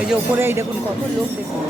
এই যে ওপরে এই দেখুন কত লোক দেখুন।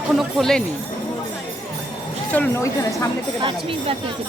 এখনও খোলেনি। চলুন ওইখানে সামনে থেকে পাঁচ মিনিট বাকি আছে।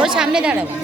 ওই সামনে দাঁড়াবো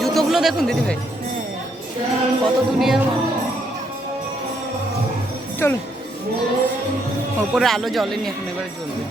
জুতোগুলো দেখুন দিদি ভাই। কত দুনিয়ার চলুন। ওপরে আলো জ্বলেনি এখন এবারে জ্বলবে।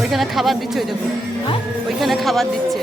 ওইখানে খাবার দিচ্ছে ওই দেখুন। ওইখানে খাবার দিচ্ছে।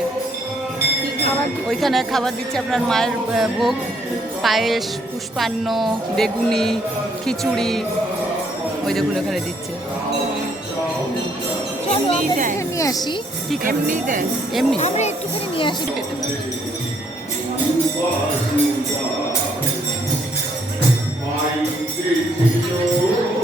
ওইখানে খাবার দিচ্ছে আপনার মায়ের ভোগ পায়েস পুষ্পান্ন বেগুনি খিচুড়ি ওই দেখুন ওখানে দিচ্ছে। একটুখানি নিয়ে আসি। কি এমনি দেন এমনি। আমরা একটুখানি নিয়ে আসি। পারি।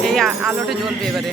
এই আলোটা জ্বলবে এবারে।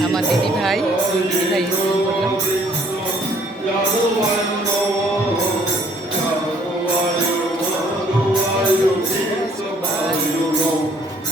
আমার দিদি ভাই দিদি ভাই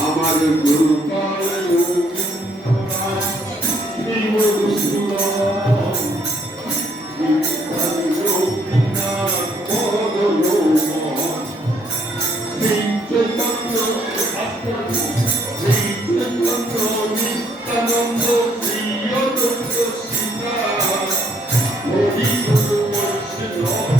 আমার গুরু